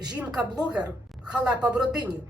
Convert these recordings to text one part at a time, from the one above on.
Жінка-блогер, халепа в родині.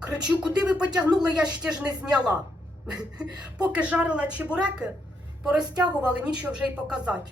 Кричу, куди ви потягнули, я ще ж не зняла. Поки жарила чебуреки, порозтягували, нічого вже й показати.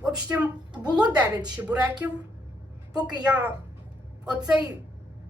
В общем, було 9 чебуреків. Поки я оцей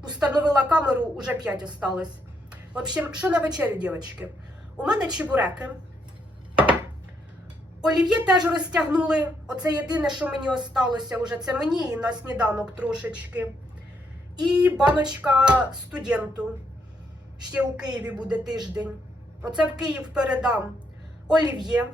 установила камеру, уже 5 осталось. В общем, що на вечерю, дівчатки? У мене чебуреки. Олів'є теж розтягнули. Оце єдине, що мені осталося уже. Це мені і на сніданок трошечки. І баночка студенту. Ще у Києві буде тиждень. Оце в Київ передам олів'є.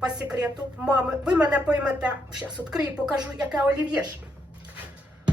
По секрету, мами, ви мене поймете. Зараз відкрию, покажу, яке олів'є ж.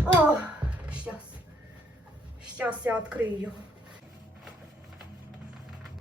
О, зараз. Зараз я відкрию його.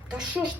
Та що ж?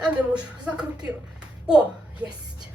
Я не можу, закрутила. О, єсть.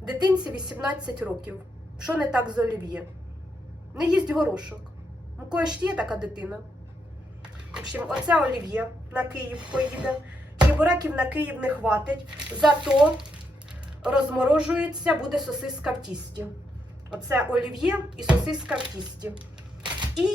Дитинці 18 років. Що не так з олів'є? Не їсть горошок. У кого ж є така дитина? В общем, оце олів'є на Київ поїде. Чебуреків на Київ не хватить. Зато розморожується, буде сосиска в тісті. Оце олів'є і сосиска в тісті. І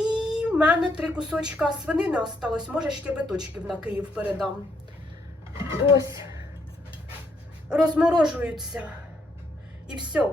в мене три кусочка свинини осталось. Може, ще биточків на Київ передам. Ось. Розморожуються. І все.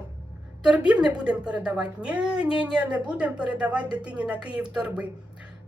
Торбів не будемо передавати. Ні, ні, ні, не будемо передавати дитині на Київ торби.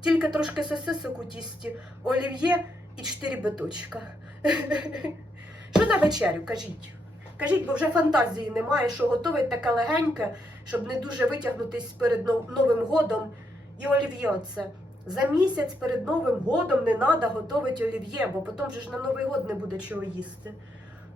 Тільки трошки сосисок у тісті, олів'є і чотири биточка. Що на вечерю, кажіть? Кажіть, бо вже фантазії немає, що готовить таке легеньке, щоб не дуже витягнутись перед Новим годом. І олів'є це. За місяць перед Новим годом не треба готувати олів'є, бо потім же ж на Новий год не буде чого їсти.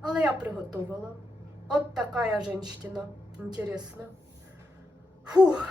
Але я приготувала. От така женщина. Інтересна. Фух.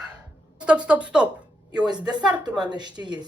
Стоп, стоп, стоп. І ось десерт у мене ще є.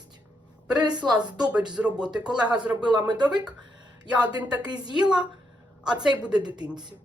Принесла здобич з роботи. Колега зробила медовик. Я один такий з'їла, а цей буде дитинці.